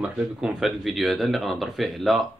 مرحبا بكم في هذا الفيديو هذا اللي غنهضر فيه على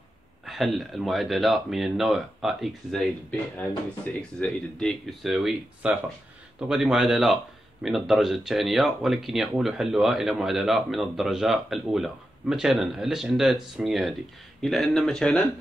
حل المعادلة من النوع ax زائد b عامل cx زائد d يساوي صفر. donc هذه معادلة من الدرجة الثانية ولكن يؤول حلها إلى معادلة من الدرجة الأولى. مثلا علاش عندها التسمية هذه؟ إلى أن مثلا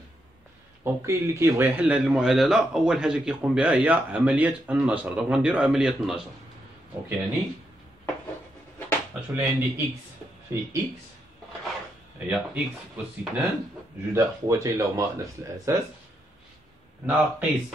OK اللي كيبغي يحل هذه المعادلة أول حاجة كيقوم بها هي عملية النشر. donc غنديرو عملية النشر. donc يعني غتولي عندي x في x هي إكس أس اثنان جداء قوتين لهما نفس الأساس. ناقص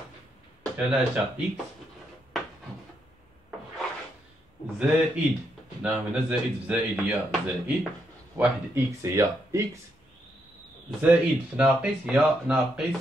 ثلاثة إكس زائد نعم هنا زائد في زائد هي زائد. واحد إكس هي إكس زائد في ناقص هي ناقص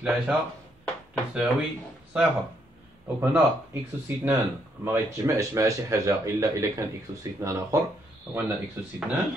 ثلاثة تساوي صفر. donc هنا إكس أس اثنان. ما غيتجمعش مع شي حاجة إلا إلا كان إكس أس اثنان آخر. قلنا إكس أس اثنان.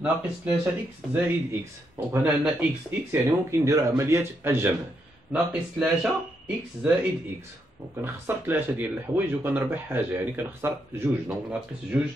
ناقص 3 إكس زائد إكس. donc هنا عندنا إكس إكس يعني ممكن نديرو عملية الجمع. ناقص 3 إكس زائد إكس. donc كنخسر 3 ديال الحوايج وكنربح حاجة. يعني كنخسر جوج. donc ناقص جوج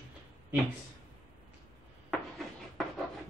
إكس.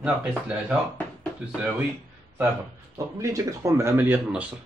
ناقص 3 تساوي صفر. donc ملي أنت كتقوم بعملية النشر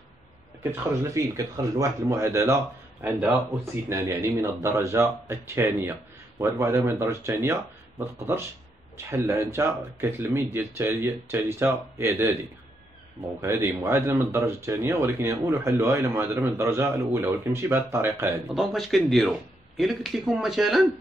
كتخرج لفين كتخرج لواحد المعادلة عندها أس اثنان يعني من الدرجة الثانية. وهاد المعادلة من الدرجة الثانية ما تقدرش تحلها انت كتلميذ ديال الثالثه إعدادي. donc هذه معادلة من الدرجة الثانية ولكن يؤول حلها إلى معادلة من الدرجة الأولى ولكن ماشي بهذه الطريقة هذه. donc اش كنديروا إلا قلت لكم مثلا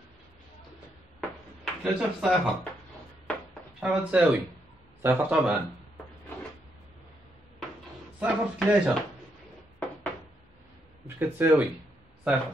3 في صفر. شحال غتساوي صفر طبعا. صفر في 3 واش كتساوي؟ صفر.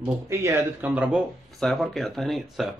دونك أي عدد كنضربو في صفر كيعطيني صفر.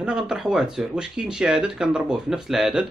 هنا غنطرحوا واحد السؤال. واش كاين شي عدد كنضربوه في نفس العدد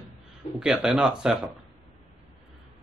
وكيعطينا صفر؟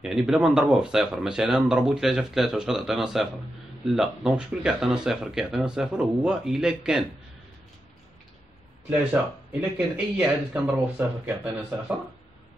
يعني بلا ما نضربوه في صفر مثلا نضربو 3 في 3 واش غتعطينا صفر؟ لا. donc شكون اللي كيعطينا صفر؟ كيعطينا صفر هو إلا كان 3 إلا كان أي عدد كنضربوه في صفر كيعطينا صفر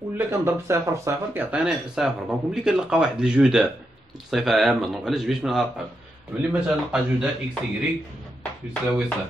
ولا كنضرب صفر في صفر كيعطينا صفر. donc ملي كنلقى واحد الجداء بصفة عامة donc علاش جبت من الأرقام؟ ملي مثلا نلقى جداء إكس يساوي صفر.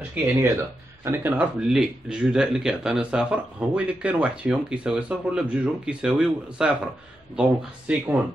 اش كيعني هذا؟ أنا كنعرف بلي الجداء اللي كيعطيني صفر هو إلا كان واحد فيهم كيساوي صفر ولا بجوجهم كيساويو صفر. donc خص يكون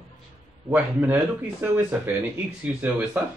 واحد من هادو كيساوي صفر. يعني إكس يساوي صفر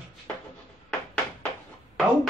أو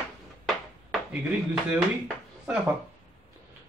i grec يساوي صفر.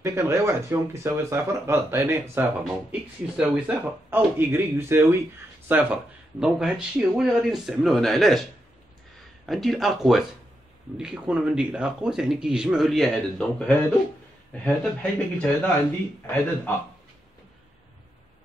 إلا كان غير واحد فيهم كيساوي صفر غتعطيني صفر. donc إكس يساوي صفر أو i grec يساوي صفر. donc هادشي هو اللي غادي نستعملوه هنا. علاش؟ عندي الاقواس ملي كيكون عندي الاقواس يعني كيجمعوا لي عدد. donc هادو هذا بحال ما قلت هذا عندي عدد ا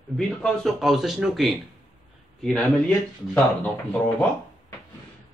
بين قوس وقوس شنو كاين؟ كاين عمليه الضرب donc مضروبه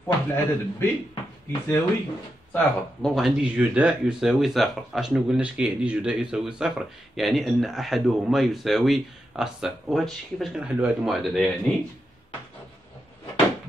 فواحد العدد بي كيساوي صفر. donc عندي جداء يساوي صفر. أشنو قلنا؟ اش كيعني جداء يساوي صفر. يعني أن أحدهما يساوي الصفر. وهذا الشيء كيفاش كنحلوا هذه المعادله يعني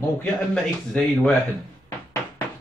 donc يا إما إكس زائد واحد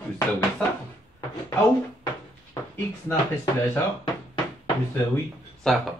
يساوي صفر أو إكس ناقص ثلاثة يساوي صفر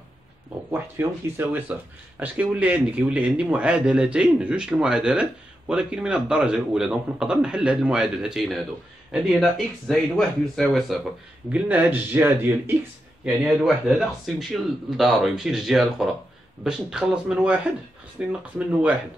donc واحد فيهم كيساوي صفر. اش كيولي عندي؟ كيولي عندي معادلتين جوج المعادلات ولكن من الدرجة الأولى. donc نقدر نحل هاد المعادلتين هادو. هادي هنا إكس زائد واحد يساوي صفر. قلنا هاد الجهة ديال إكس يعني هاد واحد هذا خص يمشي لدارو يمشي للجهة الأخرى. باش نتخلص من واحد خصني نقص منه واحد.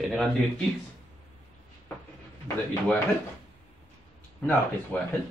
يعني غندير إكس زائد واحد. ناقص واحد.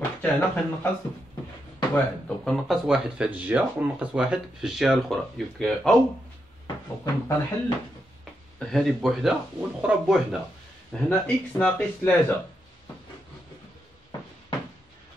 وحتى هنا كنقص واحد. donc كنقص واحد في هاد الجهة ونقص واحد في الجهة الأخرى. أو وكنبقى نحل هادي بوحدة والأخرى بوحدة هنا إكس ناقص ثلاثة.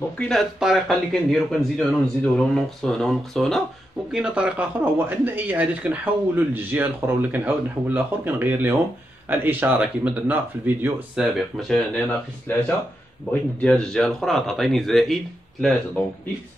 donc كاينة هاد الطريقة اللي كنديرو كنزيدو هنا ونزيدو هنا ونقصو هنا ونقصو هنا. وكاينة طريقة أخرى هو أن أي عدد كنحولو للجهة الأخرى ولا كنعاود نحول لآخر كنغير ليهم الإشارة كما درنا في الفيديو السابق. مثلا هنا ناقص 3 بغيت نديها للجهه الأخرى. تعطيني زائد 3 donc إكس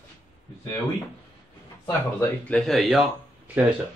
يساوي صفر. زائد 3 هي 3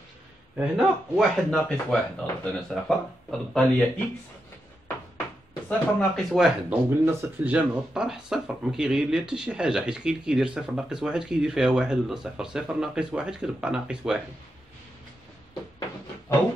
هنا واحد ناقص واحد. غتعطينا صفر غتبقى ليا إكس صفر ناقص واحد. donc قلنا في الجمع والطرح صفر. ما كيغير ليا حتى شي حاجة. حيت كاين كيدير صفر ناقص واحد كيدير فيها واحد ولا صفر. صفر ناقص واحد كتبقى ناقص واحد. أو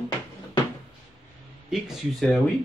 إكس يساوي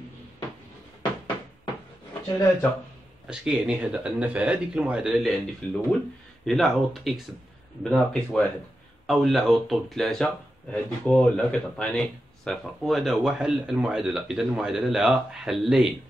ثلاثة أش كيعني هذا أن في هذيك المعادلة اللي عندي في الأول إلا عوضت إكس بناقص واحد أو لا عوضتو بثلاثة هادي كلها كتعطيني صفر. وهذا هو حل المعادلة. إذا المعادلة لها حلين.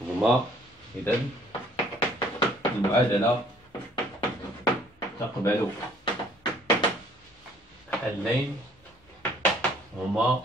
هما إذا المعادلة تقبل حلين. هما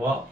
و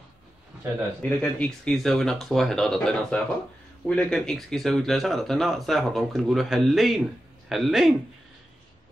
ثلاثة إذا كان إكس كيساوي ناقص واحد غتعطينا صفر. وإلا كان إكس كيساوي ثلاثة غتعطينا صفر. donc نقولو حلين. حلين.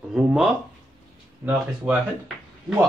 هما ناقص واحد. و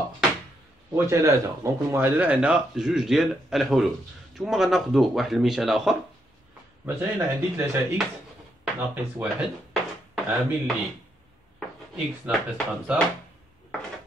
وثلاثة donc المعادلة عندها جوج ديال الحلول. ثم غناخدو واحد المثال آخر. مثلا عندي ثلاثة إكس ناقص واحد. عامل لي إكس ناقص خمسة.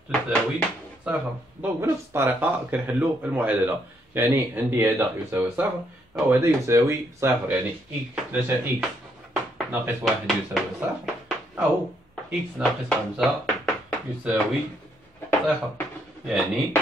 تساوي صفر donc بنفس الطريقة كنحلو المعادلة. يعني عندي هذا يساوي صفر أو هذا يساوي صفر. يعني إكس ثلاثة إكس ناقص واحد يساوي صفر أو إكس ناقص خمسة يساوي صفر. يعني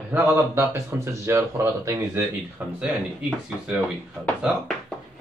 هنا غنضرب ناقص خمسة الجهة الأخرى غتعطيني زائد خمسة يعني إكس يساوي خمسة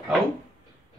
أو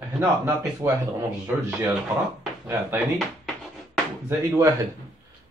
هنا ناقص واحد غنرجعو للجهة الأخرى غيعطيني زائد واحد.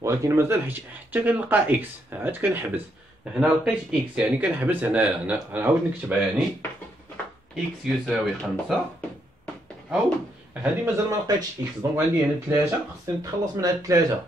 ولكن مازال حتى كنلقى إكس عاد كنحبس. هنا لقيت إكس يعني كنحبس هنايا هنا غنعاود نكتبها يعني إكس يساوي خمسة أو هادي مازال ما لقيتش إكس donc عندي هنا ثلاثة خصني نتخلص من هاد الثلاثة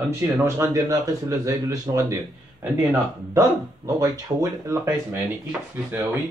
غنمشي لهنا واش غندير ناقص ولا زايد ولا شنو غندير؟ عندي هنا الضرب donc غيتحول للقسم يعني إكس يساوي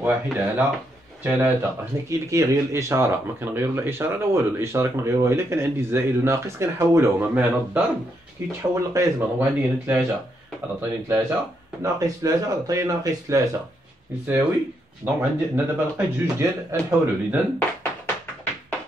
واحد على ثلاثة. هنا كاين اللي كيغير الإشارة. ما كنغيرو لا إشارة لا والو الإشارة كنغيروها إلا كان عندي زائد وناقص كنحولهم. أما هنا الضرب كيتحول للقسمة donc عندي هنا ثلاثة غتعطيني ثلاثة ناقص ثلاثة غتعطيني ناقص ثلاثة. يساوي donc عندي هنا دابا لقيت جوج ديال الحلول. إذا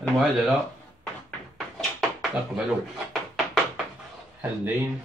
المعادلة تقبل حلين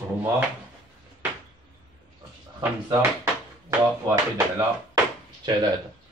هما خمسة وواحد على ثلاثة.